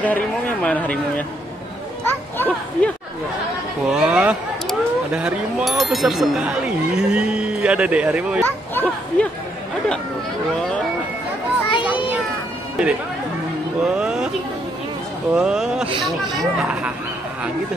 Ada harimau nya mana harimau nya? Wah, iya. Wah, ada harimau besar sekali. Ada deh harimau. ya. Wah, iya, ada. Wah, ini. Wah, wah, ah, gitu.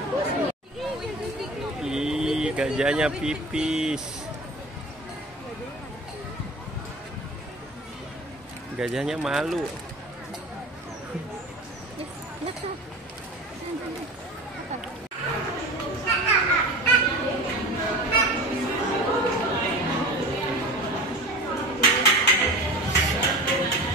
Ih, gajahnya pipis. Gajahnya malu.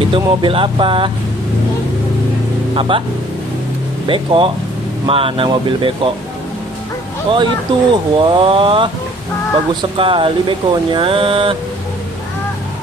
Itu mobil apa? Apa? Beko. Mana mobil beko? Oh itu, wah, bagus sekali bekonya.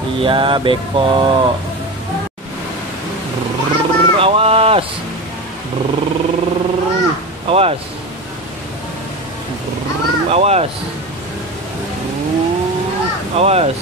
Iya beko. Awas, awas, awas, awas.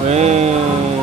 Weh.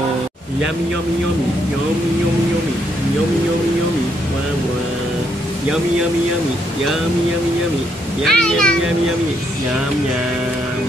Yummy yummy yummy. Yummy yummy yummy. Yummy yummy yummy. Wah wah. Yummy yummy yummy. Yummy yummy yummy. Yummy yummy yummy yummy. Yum yum.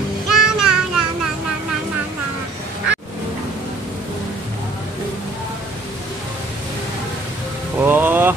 Oh,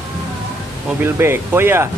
mobil beko ya?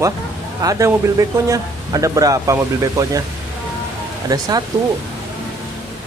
Wah, ada mobil bekonya. Ada berapa mobil bekonya? Ada satu.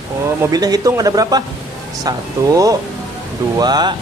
Oh, mobilnya hitung ada berapa? Satu, dua,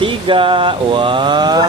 tiga. Wah,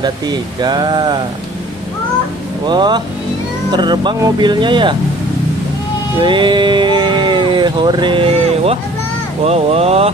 ada tiga. Wah, terbang mobilnya ya? Yeay, hore. Wah, wah, wah.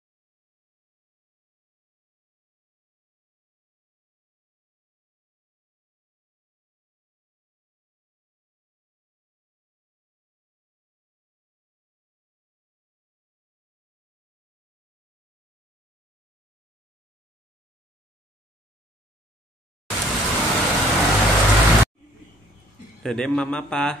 Dede mama apa?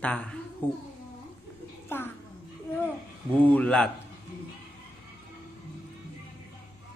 Tahu bulat.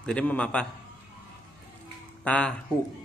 Dede mama apa? Tahu.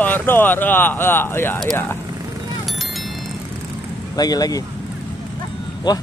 Dor, dor, ah, ah, ya, ya. Lagi, lagi. Wah,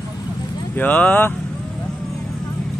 ya,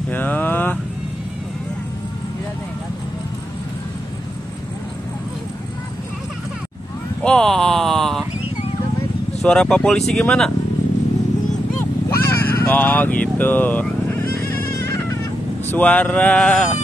ya. Wah, suara pak polisi gimana? Oh, gitu. Suara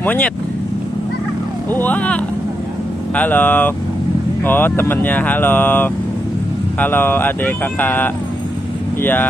monyet. Wah. Halo. Oh, temennya. Halo. Halo, adik kakak. Iya.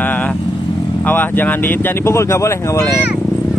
Awas, jangan di jangan dipukul, nggak boleh, nggak boleh.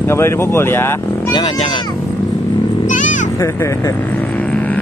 Nggak boleh dipukul ya. Jangan, jangan.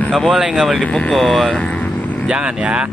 Nggak boleh, nggak boleh dipukul. Jangan ya.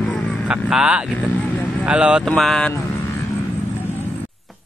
Kakak gitu. Halo, teman.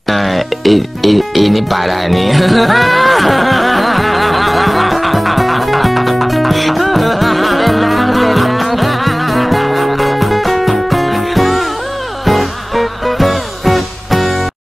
Nah, i- i- ini parah nih.